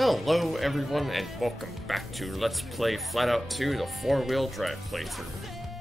Hello everyone and welcome back to Let's Play Flatout 2, the four-wheel drive playthrough.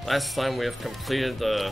Last time we have completed the,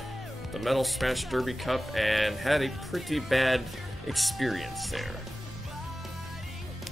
the Metal Smash Derby Cup and had a pretty bad experience there.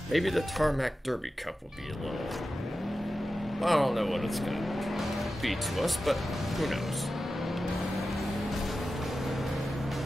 Maybe the Tarmac Derby Cup will be a little... I don't know what it's going to be to us, but who knows.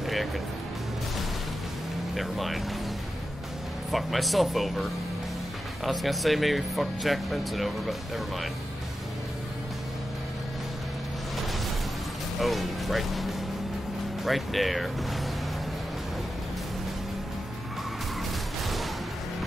Maybe I could... Never mind. Fuck myself over. I was gonna say maybe fuck Jack Benson over, but never mind. Oh, right. Right there.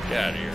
Get out of here,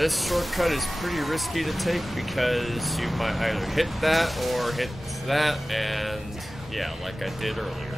this shortcut is pretty risky to take because you might either hit that or hit that and yeah, like I did earlier.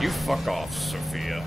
You fuck off, Sophia.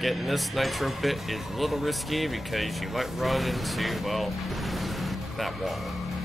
Getting this nitro bit is a little risky because you might run into, well, that wall.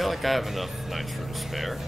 Feel like I have enough nitro to spare.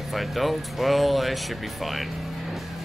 If I don't, well, I should be fine.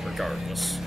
Regardless.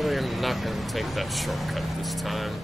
Probably am not going to take that shortcut this time.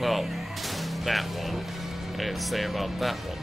Well, that one. I didn't say about that one,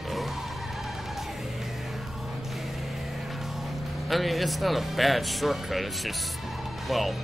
though. I mean, it's not a bad shortcut, it's just, well,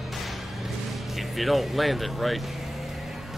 if you don't land it right,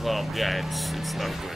well, yeah, it's, it's not good.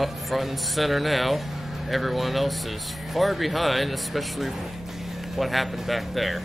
Up front and center now. Everyone else is far behind, especially what happened back there.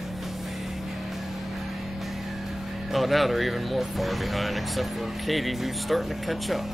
Oh, now they're even more far behind, except for Katie, who's starting to catch up.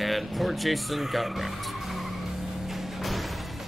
And poor Jason got wrecked.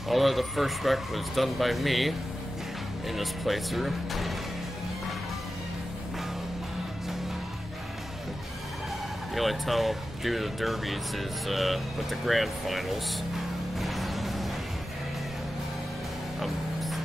Although the first wreck was done by me in this playthrough. The only time I'll do the derbies is uh, with the grand finals. I'm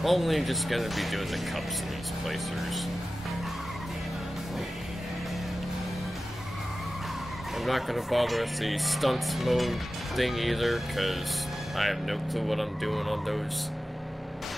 only just gonna be doing the cups in these playthroughs. I'm not gonna bother with the stunts mode thing either, because I have no clue what I'm doing on those.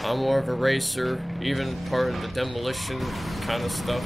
I'm more of a racer, even part of the demolition kind of stuff.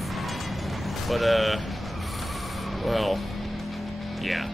But, uh, well, yeah.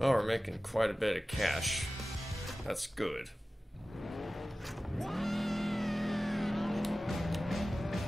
Oh, we're making quite a bit of cash. That's good.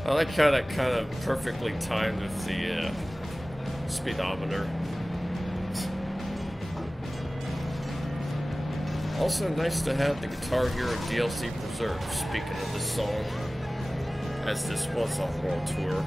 I like how that kind of perfectly timed with the uh, speedometer. Also nice to have the Guitar Hero DLC preserved, speaking of this song, as this was on World Tour,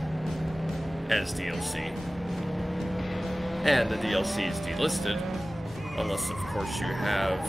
as DLC. And the DLC is delisted, unless of course you have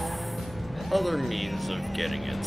other means of getting it,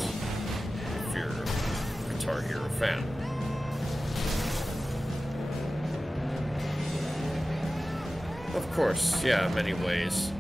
if you're a Guitar Hero fan. Of course, yeah, many ways.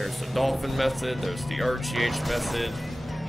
There's the Dolphin method, there's the RGH method,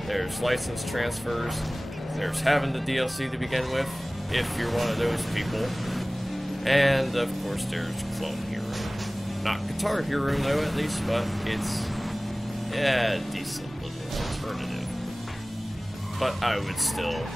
there's license transfers. There's having the DLC to begin with, if you're one of those people. And, of course, there's Clone Hero. Not Guitar Hero, though, at least, but it's yeah, a decent little alternative. But I would still,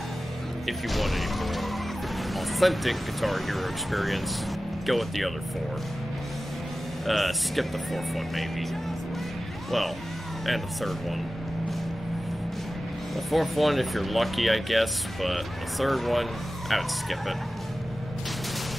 if you want a more authentic Guitar Hero experience, go with the other four. Uh, skip the fourth one, maybe. Well, and the third one. The fourth one, if you're lucky, I guess, but the third one, I would skip it.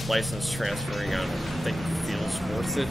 License transferring, I don't think feels worth it.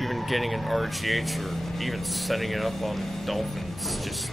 Even getting an RGH or even setting it up on Dolphins, just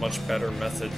much better method.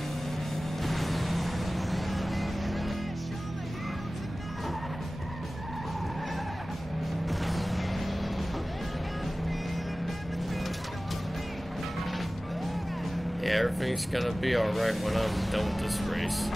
Everything's gonna be alright when I'm done with this race.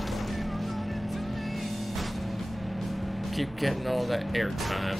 Keep getting all that airtime.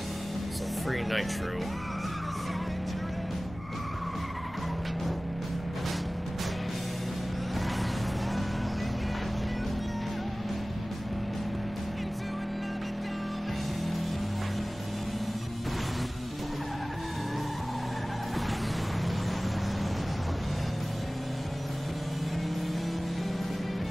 Some free nitro.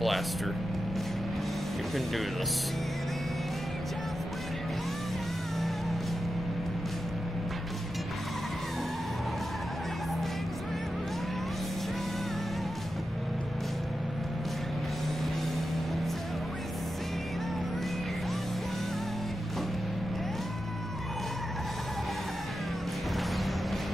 Blaster. You can do this.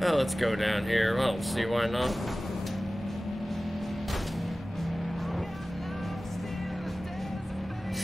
Well, let's go down here. I don't see why not.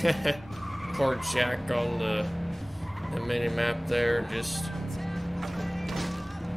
Poor Jack on the, the mini map there. Just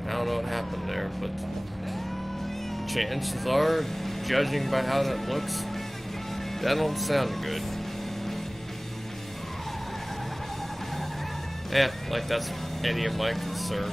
I don't know what happened there, but chances are, judging by how that looks, that don't sound good. Yeah, like that's any of my concern.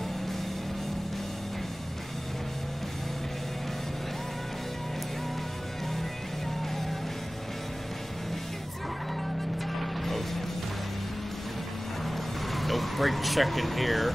Brake check in here.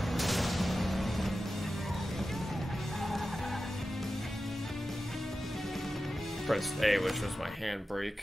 Pressed A, which was my handbrake,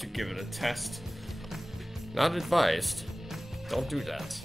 to give it a test. Not advised. Don't do that.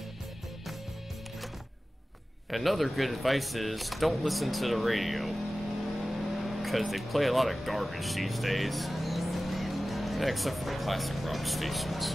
Another good advice is don't listen to the radio. Because they play a lot of garbage these days. Except for the classic rock stations.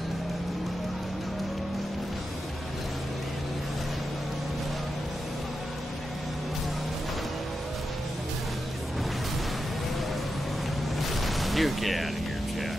You get out of here, Jack.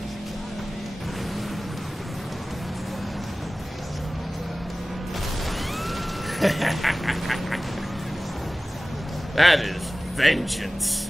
that is vengeance.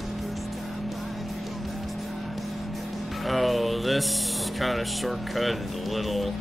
Oh, this kind of shortcut is a little...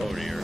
Oh dear.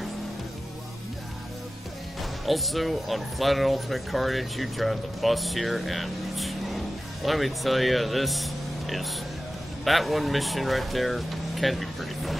Also, on Flatout Ultimate Carnage, you drive the bus here, and let me tell you, this is that one mission right there can be pretty fun.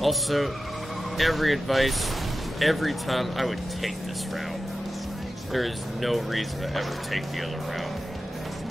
Also, every advice, every time I would take this route. There is no reason to ever take the other route.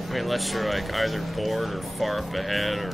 I mean, unless you're like either bored or far up ahead or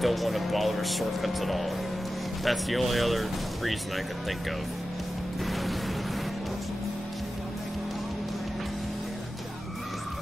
don't want to bother with shortcuts at all. That's the only other reason I could think of.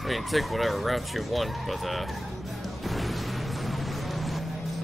I mean, take whatever route you want, but, uh...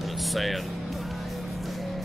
I'm just saying.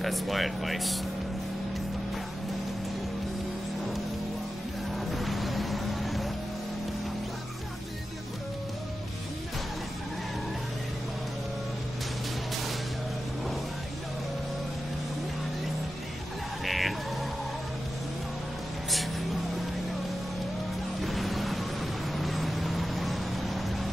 That's my advice.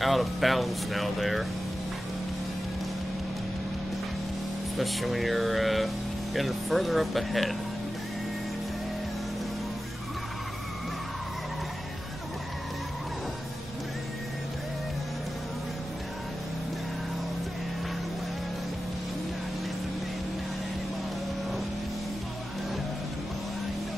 Out of bounds now there. Especially when you're uh, getting further up ahead.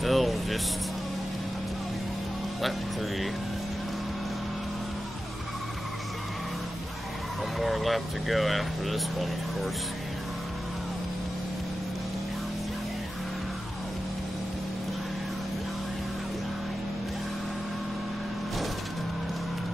Still just lap three. One more lap to go after this one, of course.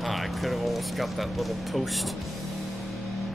Ah, I could have almost got that little post.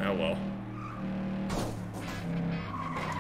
Oh well.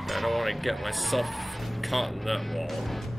I don't want to get myself caught in that wall.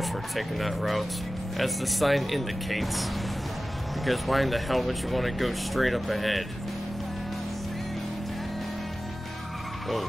Course we're taking that route, as the sign indicates. Because why in the hell would you want to go straight up ahead? Whoa.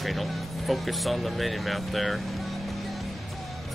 Okay, don't focus on the minimap there.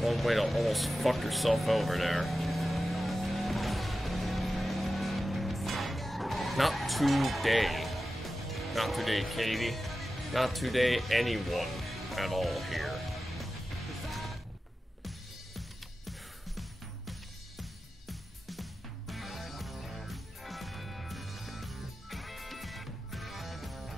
One way to almost fuck yourself over there. Not today. Not today, Katie. Not today, anyone at all here.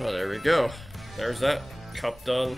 Well, there we go. There's that cup done.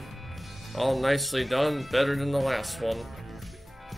All nicely done, better than the last one.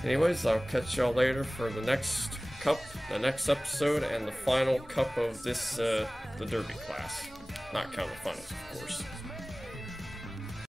Anyways, I'll catch y'all later for the next cup, the next episode, and the final cup of this, uh, the Derby class. Not counting finals, of course.